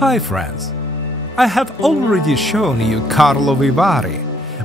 Hi friends! I have already shown you Karlovy Vary,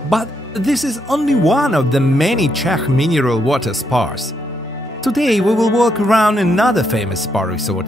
but this is only one of the many Czech mineral water spas. Today we will walk around another famous spa resort,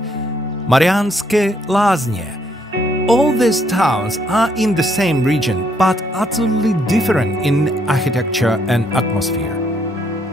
Mariánské Lázně. All these towns are in the same region but utterly different in architecture and atmosphere.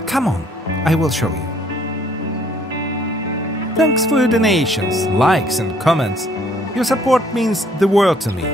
Come on, I will show you. Thanks for your donations, likes, and comments. Your support means the world to me,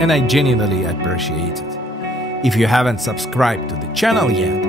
and I genuinely appreciate it. If you haven't subscribed to the channel yet,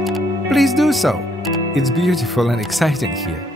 please do so. It's beautiful and exciting here.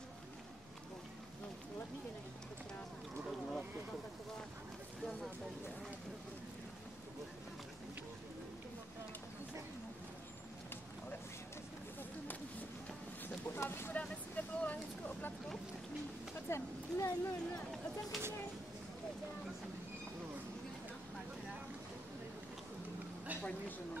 Пониженно.